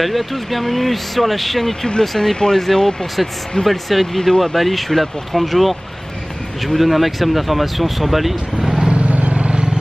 Salut à tous, bienvenue sur la chaîne YouTube Le pour les zéros pour cette nouvelle série de vidéos à Bali. Je suis là pour 30 jours. Je vous donner un maximum d'informations sur Bali.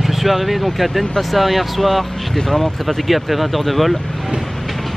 Je suis arrivé donc à Denpasar hier soir. J'étais vraiment très fatigué après 20 heures de vol.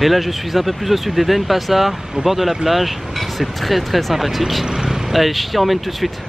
Et là je suis un peu plus au sud des Denpasar, au bord de la plage. C'est très très sympathique. Allez, je t'y emmène tout de suite.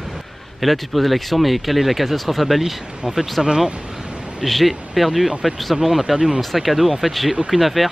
Et là tu te posais la question, mais quelle est la catastrophe à Bali? En fait tout simplement, j'ai perdu, en fait tout simplement on a perdu mon sac à dos. En fait j'ai aucune affaire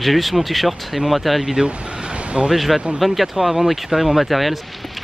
j'ai juste mon t-shirt et mon matériel vidéo. en fait, je vais attendre 24 heures avant de récupérer mon matériel.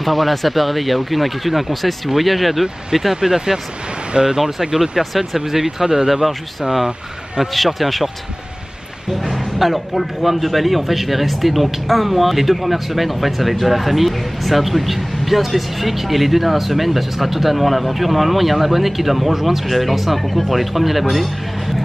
Enfin voilà, ça peut arriver, il n'y a aucune inquiétude. Un conseil, si vous voyagez à deux, mettez un peu d'affaires euh, dans le sac de l'autre personne, ça vous évitera d'avoir juste un, t-shirt et un short. Alors pour le programme de Bali, en fait je vais rester donc un mois. Les deux premières semaines en fait ça va être de la famille. C'est un truc bien spécifique et les deux dernières semaines bah, ce sera totalement l'aventure. Normalement il y a un abonné qui doit me rejoindre parce que j'avais lancé un concours pour les 3000 abonnés.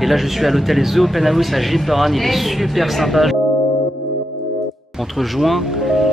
Et là je suis à l'hôtel The Open House à Gilperan, il est super sympa. Entre juin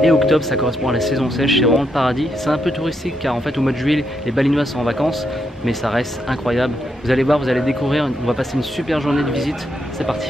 et octobre, ça correspond à la saison sèche, c'est vraiment le paradis. C'est un peu touristique car en fait au mois de juillet, les Balinois sont en vacances, mais ça reste incroyable. Vous allez voir, vous allez découvrir, on va passer une super journée de visite. C'est parti.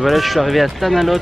Et voilà, je suis arrivé à Tanalot,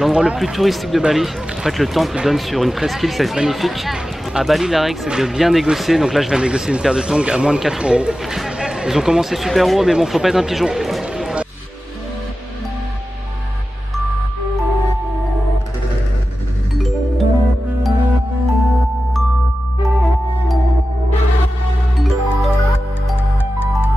l'endroit le plus touristique de Bali. En fait, le temple donne sur une presqu'île, ça va être magnifique. À Bali, la règle, c'est de bien négocier. Donc là, je viens négocier une paire de tongs à moins de 4 euros. Ils ont commencé super haut, mais bon, faut pas être un pigeon.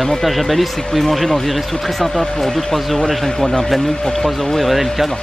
L'avantage à Bali, c'est que vous pouvez manger dans des restos très sympas pour 2-3 euros. Là, je viens de commander un plat de pour 3 euros et regardez le cadre.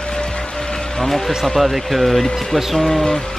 Vraiment très sympa avec euh, les petits poissons,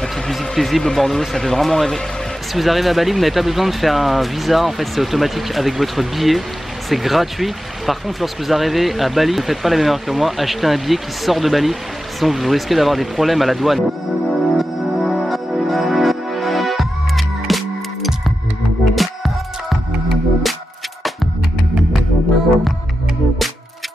la petite musique paisible au bord de l'eau, ça fait vraiment rêver. Si vous arrivez à Bali, vous n'avez pas besoin de faire un visa, en fait c'est automatique avec votre billet, c'est gratuit. Par contre, lorsque vous arrivez à Bali, ne faites pas la même erreur que moi, achetez un billet qui sort de Bali, sinon vous risquez d'avoir des problèmes à la douane.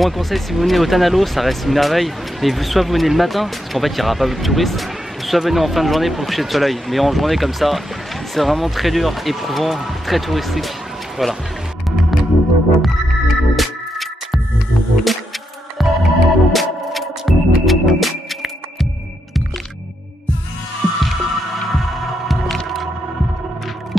Bon un conseil si vous venez au Tanalo ça reste une merveille. Mais soit vous venez le matin parce qu'en fait il n'y aura pas de touristes soit venez en fin de journée pour coucher de soleil. Mais en journée comme ça c'est vraiment très dur, éprouvant, très touristique. Voilà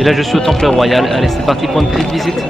Et là je suis au Temple Royal. Allez c'est parti pour une petite visite.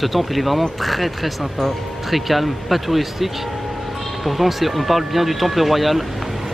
Ce temple il est vraiment très très sympa, très calme, pas touristique. Pourtant on parle bien du temple royal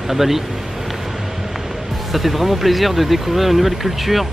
à Bali. Ça fait vraiment plaisir de découvrir une nouvelle culture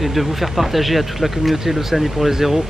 et de vous faire partager à toute la communauté l'Océanie pour les zéros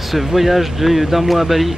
ce voyage d'un mois à Bali.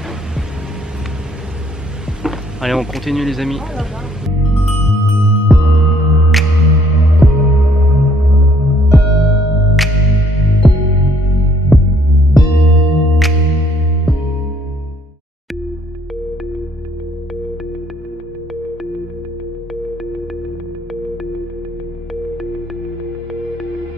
Allez on continue les amis.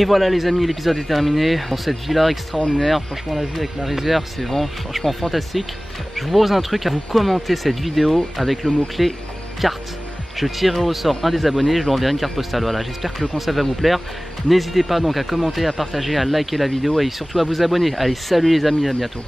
Et voilà les amis, l'épisode est terminé. Dans cette villa extraordinaire, franchement la vue avec la rivière, c'est franchement fantastique. Je vous propose un truc, à vous commenter cette vidéo avec le mot-clé carte. Je tirerai au sort un des abonnés, je lui enverrai une carte postale. Voilà, j'espère que le concept va vous plaire. N'hésitez pas donc à commenter, à partager, à liker la vidéo et surtout à vous abonner. Allez, salut les amis, à bientôt.